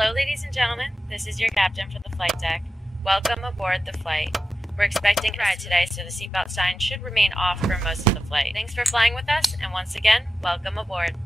Hello, ladies and gentlemen. This is your captain for the flight deck. Welcome aboard the flight. We're expecting a ride today, so the seatbelt sign should remain off for most of the flight. Thanks for flying with us, and once again, welcome aboard.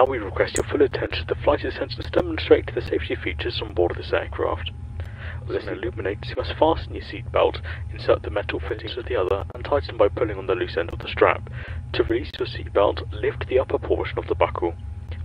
Now we request your full attention to the flight attendants to demonstrate the safety features on board this aircraft. As This illuminates you must fasten your seatbelt, insert the metal fittings of the other, and tighten by pulling on the loose end of the strap. To release your seatbelt, lift the upper portion of the buckle.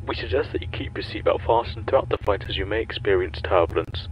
We suggest that you keep your seatbelt fastened throughout the flight as you may experience turbulence.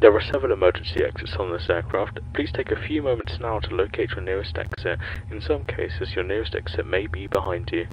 There are several emergency exits on this aircraft. Please take a few moments now to locate your nearest exit. In some cases, your nearest exit may be behind you.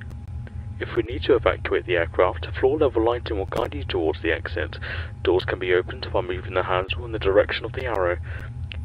If we need to evacuate the aircraft, floor level lighting will guide you towards the exit. Doors can be opened by moving the handle in the direction of the arrow.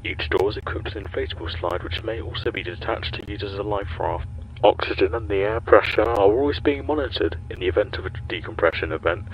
Each door is equipped with an inflatable slide which may also be detached to use as a life raft. Oxygen and the air pressure are always being monitored in the event of a decompression event.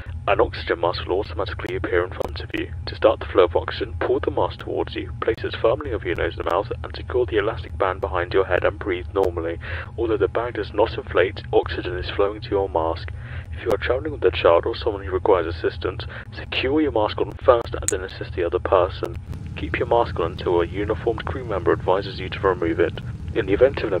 An oxygen mask will automatically appear in front of you. To start the flow of oxygen, pull the mask towards you, place it firmly over your nose and mouth, and secure the elastic band behind your head and breathe normally. Although the bag does not inflate, oxygen is flowing to your mask. If you are traveling with a child or someone who requires assistance, secure your mask on first and then assist the other person. Keep your mask on until a uniformed crew member advises you to remove it. In the event of an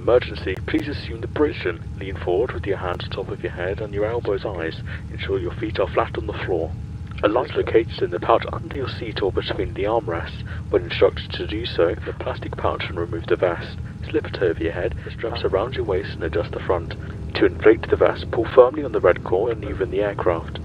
emergency, please assume the position. Lean forward with your hands on top of your head and your elbows eyes. Ensure your feet are flat on the floor. A light located in the pouch under your seat or between the armrests. When instructed to do so, the plastic pouch and remove the vest. Slip it over your head, straps around your waist and adjust the front. To inflate the vest, pull firmly on the red cord and leave in the aircraft.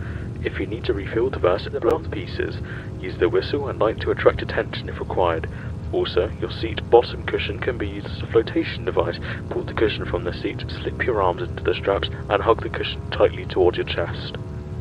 If you need to refill the vest, the pieces. Use the whistle and light to attract attention if required. Also, your seat bottom cushion can be used as a flotation device. Pull the cushion from the seat, slip your arms into the straps, and hug the cushion tightly towards your chest.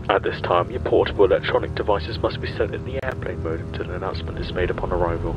At this time, your portable electronic devices must be set in the airplane mode until an announcement is made upon arrival.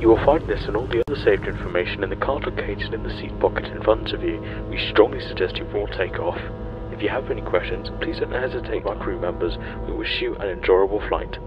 You will find this and all the other safety information in the card located in the seat pocket in front of you. We strongly suggest you all take off. If you have any questions, please don't hesitate, my crew members. We wish you an enjoyable flight.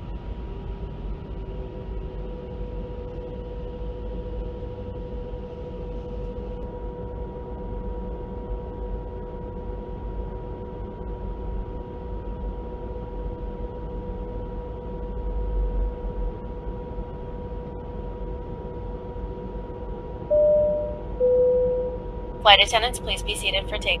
Flight attendants, please be seated for take.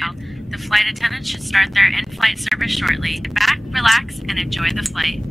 Out. The flight attendants should start their in-flight service shortly. Back, relax, and enjoy the flight.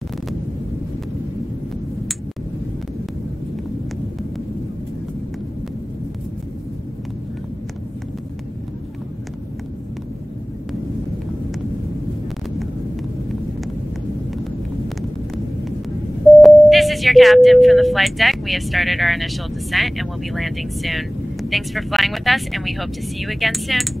Your captain from the flight deck. We have started our initial descent and will be landing soon. Thanks for flying with us, and we hope to see you again soon.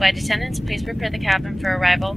Flight attendants, please prepare the cabin for arrival.